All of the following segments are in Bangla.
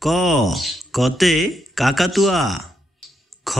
ক, কতে কাকাতুয়া। খ,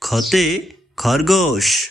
খতে খরগোশ।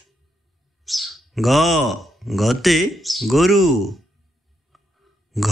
গ, গতে গরু। ঘ,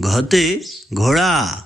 ঘতে ঘোড়া।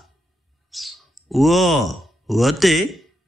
উ, উতে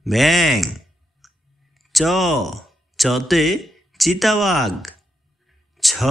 ব্যাং চ, চতে চিতাবাঘ। ছ,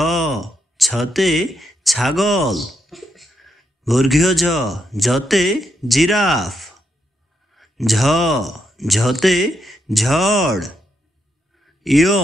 ছতে ছাগল। বর্গীয় ঝ যতে জিরাফ, ঝ ঝতে ঝড় ইয়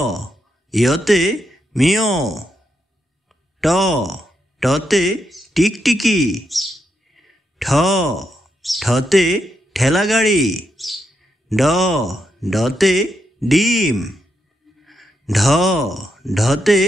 ইয়তে মিয় ট টতে টিকটিকি, ঠ ঠতে ঠেলাগাড়ি, ড ডতে ডিম, ঢ ঢতে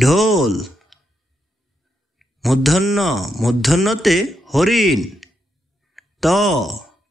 ঢোল। মূর্ধন্য মূর্ধন্যতে হরিণ। ত,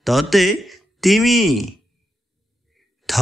ততে তিমি। থ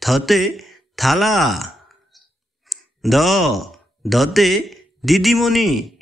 থতে থালা। দ দতে দিদিমণি।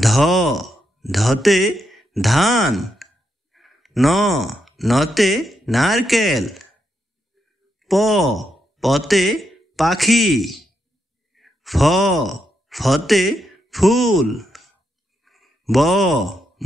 ধ, ধতে ধান। ন, নতে নারকেল। প, পতে পাখি। ফ, ফতে ফুল, ব,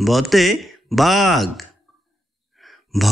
বতে বাঘ, ভ,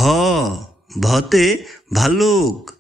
ভতে ভালুক,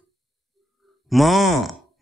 ম,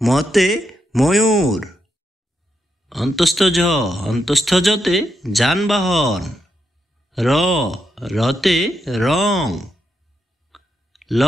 মতে ময়ূর। অন্তস্থ ঝ অন্তস্থ যতে যানবাহন, র, রতে রং, ল,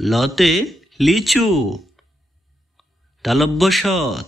লতে লিচু তালব্যস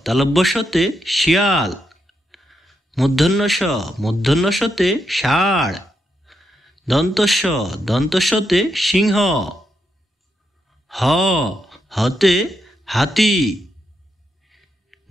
তালব্যসতে শিয়াল। মূর্ধন্যস মূর্ধন্যসতে ষাঁড়। দন্তস্ব দন্তস্বতে সিংহ। হ, হতে হাতি।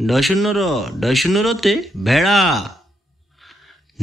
ডয়শূন্যর ডয়শূন্যরতে ভেড়া।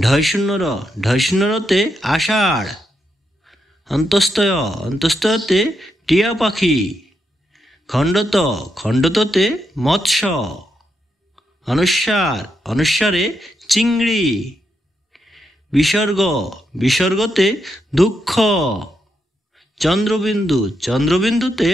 ঢয়শূন্যর ঢয়শূন্যরতে আষাঢ়। অন্তস্তয় অন্তস্তয়তে টিয়া পাখি। খণ্ডত, খণ্ডততে মৎস্য। অনুস্বার অনুস্বারে চিংড়ি। বিসর্গ। বিসর্গতে দুঃখ। চন্দ্রবিন্দু। চন্দ্রবিন্দুতে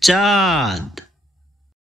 চাঁদ।